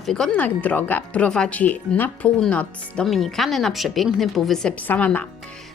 wygodna droga prowadzi na północ Dominikany na przepiękny półwysep Samana.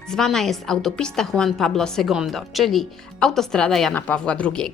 Zwana jest autopista Juan Pablo II, czyli autostrada Jana Pawła II.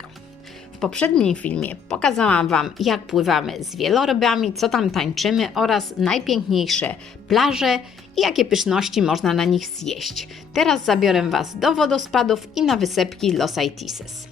W poprzednim filmie pokazałam Wam, jak pływamy z wielorybami, co tam tańczymy oraz najpiękniejsze plaże i jakie pyszności można na nich zjeść. Teraz zabiorę Was do wodospadów i na wysepki Los Aitises.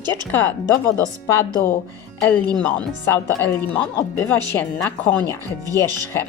Wycieczka do wodospadu El Limon, Salto El Limon, odbywa się na koniach, wierzchem.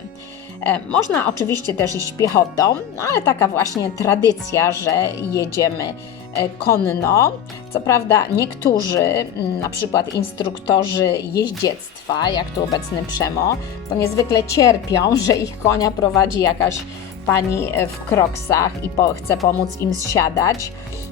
E, Można oczywiście też iść piechotą, no ale taka właśnie tradycja, że jedziemy e, konno. Co prawda niektórzy, na przykład instruktorzy jeździectwa, jak tu obecny Przemo, to niezwykle cierpią, że ich konia prowadzi jakaś pani e, w kroksach i po, chce pomóc im zsiadać,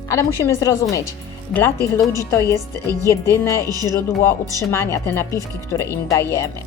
ale musimy zrozumieć, dla tych ludzi to jest jedyne źródło utrzymania, te napiwki, które im dajemy.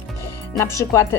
Na przykład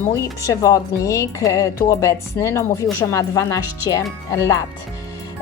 mój przewodnik, e, tu obecny, no mówił, że ma 12 lat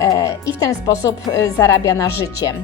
e, i w ten sposób e, zarabia na życie.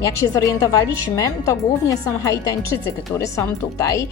Jak się zorientowaliśmy, to głównie są Haitańczycy, którzy są tutaj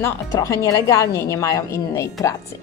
no, trochę nielegalnie, nie mają innej pracy.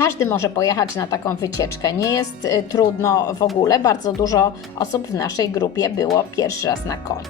Każdy może pojechać na taką wycieczkę. Nie jest y, trudno w ogóle. Bardzo dużo osób w naszej grupie było pierwszy raz na koniu.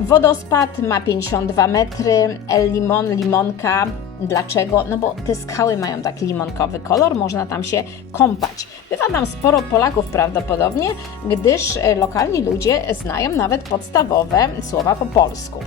Wodospad ma 52 metry. El Limon, limonka. Dlaczego? No bo te skały mają taki limonkowy kolor, można tam się kąpać. Bywa tam sporo Polaków prawdopodobnie, gdyż y, lokalni ludzie znają nawet podstawowe słowa po polsku.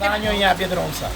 Tanio i a Biedronca.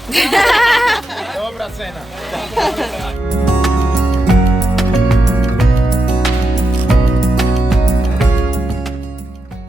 Dobra cena.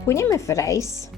Płyniemy w rejs,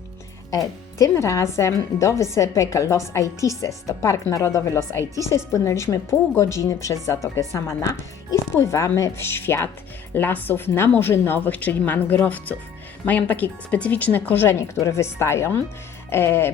e, tym razem do wysepek Los Aitises. To Park Narodowy Los Aitises. Płynęliśmy pół godziny przez Zatokę Samana i wpływamy w świat lasów namorzynowych, czyli mangrowców. Mają takie specyficzne korzenie, które wystają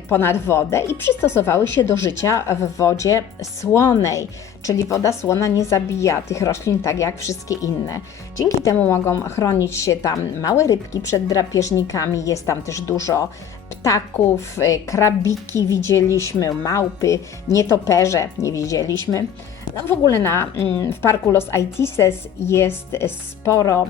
ponad wodę i przystosowały się do życia w wodzie słonej, czyli woda słona nie zabija tych roślin tak jak wszystkie inne. Dzięki temu mogą chronić się tam małe rybki przed drapieżnikami, jest tam też dużo ptaków, e, krabiki widzieliśmy, małpy, nietoperze nie widzieliśmy. No w ogóle na, mm, w parku Los Aitises jest sporo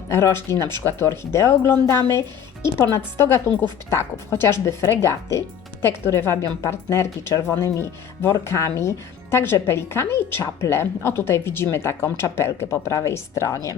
roślin, na przykład tu orchideę oglądamy i ponad 100 gatunków ptaków, chociażby fregaty, te, które wabią partnerki czerwonymi workami, także pelikany i czaple. O tutaj widzimy taką czapelkę po prawej stronie.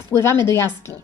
Wpływamy do jaskiń.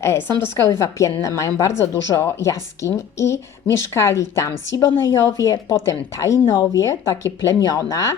E, Są to skały wapienne, mają bardzo dużo jaskiń i mieszkali tam Sibonejowie, potem Tainowie, takie plemiona.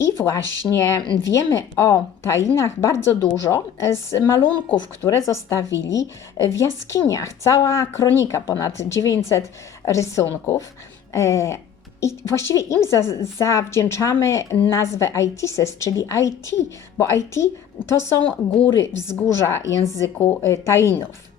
E, I właśnie wiemy o Tainach bardzo dużo z malunków, które zostawili w jaskiniach. Cała kronika, ponad 900 rysunków. E, i właściwie im za, zawdzięczamy nazwę Aitises, czyli IT, bo IT to są góry, wzgórza języku y, Tainów.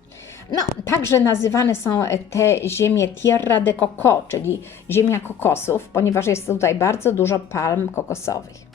No, także nazywane są te ziemie Tierra de Coco, czyli ziemia kokosów, ponieważ jest tutaj bardzo dużo palm kokosowych.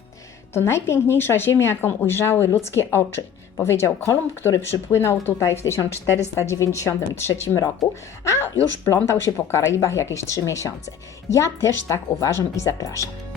To najpiękniejsza ziemia, jaką ujrzały ludzkie oczy, powiedział Kolumb, który przypłynął tutaj w 1493 roku, a już plątał się po Karaibach jakieś trzy miesiące. Ja też tak uważam i zapraszam.